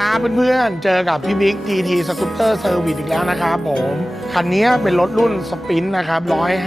ครับเพื่อนๆ เจอกับพี่บิ๊ก GT Scooter Service อีกแล้วนะครับผม คันนี้เป็นรถรุ่นสปินนะครับ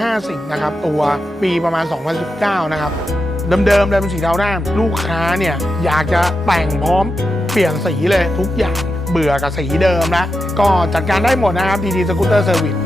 150 นะครับ ตัวปีประมาณ 2019 นะครับ เดิมๆเลยเป็นสีเทาด้านลูกค้าเนี่ย อยากจะแต่งพร้อมเปลี่ยนสีเลยทุกอย่างเบื่อกับสีเดิมแล้ว ก็จัดการได้หมดนะครับ GT Scooter Service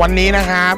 วันนี้นะครับ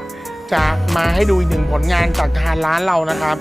จะมาให้ดูอีกหนึ่งผลงานจากทางร้านเรานะครับ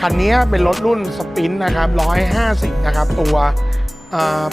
คันนี้เป็นรถรุ่นสปินนะครับ150 นะครับ ตัว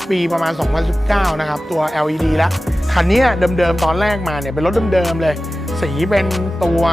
ปีประมาณ 2019 นะครับ ตัว LED แล้วคันนี้เดิมๆ ตอนแรกมาเนี่ยเป็นรถเดิมๆ เลย สีเป็นตัว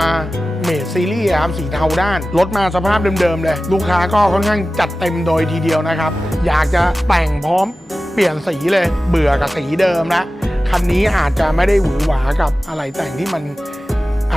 เมดซีรีส์ครับสีเทาด้านรถมาสภาพเดิมๆ เลย ลูกค้าก็ค่อนข้างจัดเต็มโดยทีเดียวนะครับ อยากจะแต่งพร้อมเปลี่ยนสีเลยเบื่อกับสีเดิมแล้วคันนี้อาจจะไม่ได้หวือหวากับอะไรแต่งที่มัน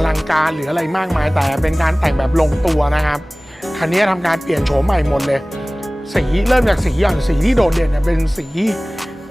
ลังการหรืออะไรมากมายแต่เป็นการแต่งแบบลงตัวนะครับคันนี้ทำการเปลี่ยนโฉมใหม่หมดเลย สีเริ่มจากสีอย่างสีที่โดดเด่นเนี่ยเป็นสี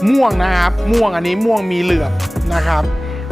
ม่วงนะครับม่วงอันนี้ม่วงมีเหลือบนะครับ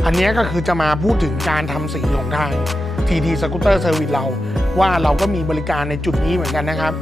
อันนี้ก็คือจะมาพูดถึงการทำสีของทาง TT Scooter Service เรา ว่าเราก็มีบริการในจุดนี้เหมือนกันนะครับ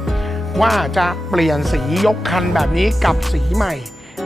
ว่าจะเปลี่ยนสียกคันแบบนี้กับสีใหม่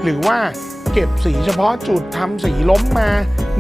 หรือว่าเก็บสีเฉพาะจุดทำสีล้มมา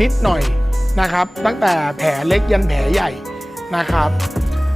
นิดหน่อย นะครับ ตั้งแต่แผลเล็กยันแผลใหญ่นะครับ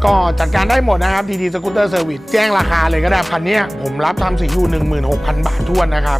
ก็จัดการได้หมดนะครับ TT Scooter Service แจ้งราคาเลยก็ได้คันเนี้ยผมรับทำสีอยู่ 16,000 บาททวนนะครับ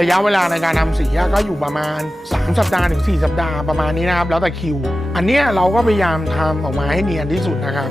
ระยะเวลาในการทำสีก็อยู่ประมาณ 3 สัปดาห์ถึง 4 สัปดาห์ประมาณนี้นะครับ แล้วแต่คิว อันเนี้ยเราก็พยายามทำออกมาให้เนียนที่สุดนะครับ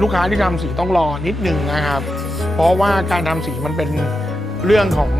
ลูกค้าที่ทำสีต้องรอนิดนึงนะครับ เพราะว่าการทำสีมันเป็นเรื่องของ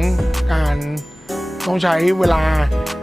การต้องใช้เวลา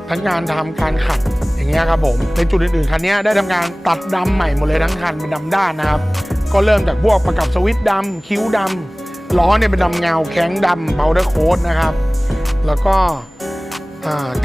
ทั้งการทำการขัด อย่างเงี้ยครับผมในจุดอื่นๆคันนี้ได้ทำการตัดดำใหม่หมดเลยทั้งคันเป็นดำด้านนะครับ ก็เริ่มจากพวกประกับสวิตช์ดำคิ้วดำล้อเนี่ยเป็นดำเงาแข็งดำเบลเดอร์โค้ดนะครับ แล้วก็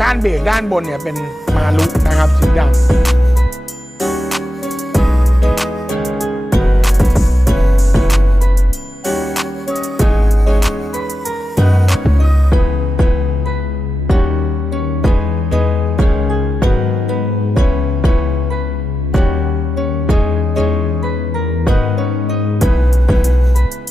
ก้านเบรกด้านบนเนี่ยเป็นมาลุนะครับสีดำ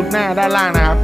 ชุดหน้าด้านล่างนะครับ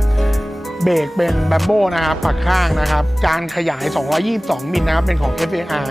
เบรกเป็นแบมโบนะครับปักข้างนะครับ การขยาย 222 มิลนะครับ เป็นของ FAR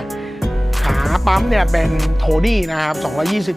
ขาปั๊มเนี่ยเป็นโทนี่นะครับ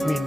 220 มิล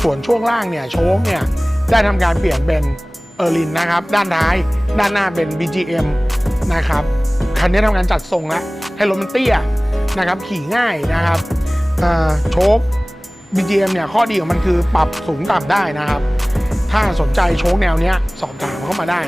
ส่วนช่วงล่างเนี่ยโชคเนี่ยได้ทำการเปลี่ยนเป็นเออร์ลินนะครับ ด้านท้ายด้านหน้าเป็น BGM นะครับ คันนี้ทำการจัดทรงแล้วให้รถมันเตี้ยนะครับ ขี่ง่ายนะครับโชค BGM เนี่ยข้อดีของมันคือปรับสูงต่ำได้นะครับ ถ้าสนใจโชคแนวเนี้ยสอบถามเข้ามาได้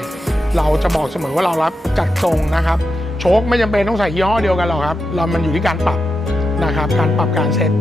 เราจะบอกเสมอว่าเรารับจัดทรงนะครับ โชคไม่จำเป็นต้องใส่ยี่ห้อเดียวกันหรอกครับ เรามันอยู่ที่การปรับนะครับ การปรับการเซ็ต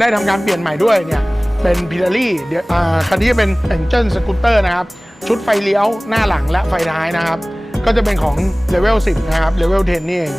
ได้ทำการเปลี่ยนใหม่ด้วยเนี่ยเป็นพิลารี่เดี๋ยวอ่าคันนี้เป็นแองเจิลสกูตเตอร์นะครับ ชุดไฟเลี้ยวหน้าหลังและไฟท้ายนะครับ ก็จะเป็นของเลเวล10 นะครับเลเวล10 นี่เอง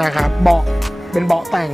นะครับเบาะเป็นเบาะแต่ง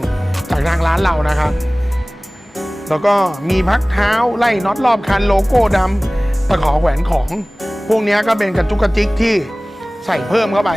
จากทางร้านเรานะครับ แล้วก็มีพักเท้าไล่น็อตรอบคันโลโก้ดำตะขอแขวนของ พวกนี้ก็เป็นกระจุกกระจิกที่ใส่เพิ่มเข้าไป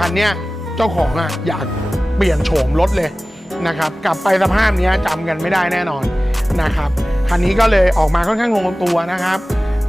คันเนี้ยเจ้าของอะอยากเปลี่ยนโฉมรถเลยนะครับกลับไปสภาพนี้จำกันไม่ได้แน่นอนนะครับคันนี้ก็เลยออกมาค่อนข้างลงตัวนะครับ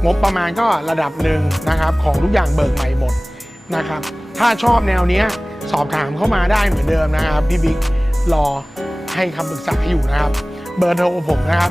งบประมาณก็ระดับหนึ่งนะครับของทุกอย่างเบิกใหม่หมดนะครับถ้าชอบแนวนี้สอบถามเข้ามาได้เหมือนเดิมนะครับพี่บิ๊กรอให้คำปรึกษาอยู่นะครับ เบอร์โทรผมนะครับ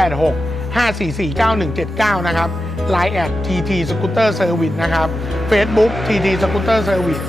086 544 9179 นะครับ Line แอด TT Scooter Service นะครับ Facebook TT Scooter Service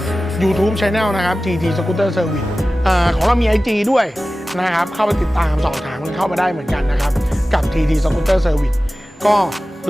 YouTube Channel นะครับ TT Scooter Service เอ่อของเรามี IG ด้วยนะครับ เข้าไปติดตามสอบถามกันเข้ามาได้เหมือนกันนะครับ กับ TT Scooter Service ก็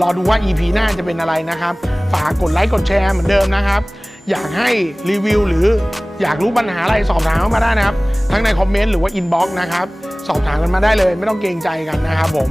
รอดูว่า EP หน้าจะเป็นอะไรนะครับ ฝากกดไลค์กดแชร์เหมือนเดิมนะครับ อยากให้รีวิวหรืออยากรู้ปัญหาอะไรสอบถามเข้ามาได้นะครับ ทั้งในคอมเมนต์หรือว่าอินบ็อกซ์นะครับ สอบถามกันมาได้เลย ไม่ต้องเกรงใจกันนะครับผม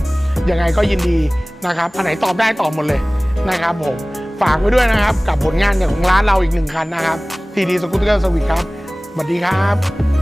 ยังไงก็ยินดีนะครับ อันไหนตอบได้ตอบหมดเลยนะครับผม ฝากไว้ด้วยนะครับกับผลงานของร้านเราอีกหนึ่งคันนะครับ ทีดีสกุตเตอร์สวิตครับสวัสดีครับ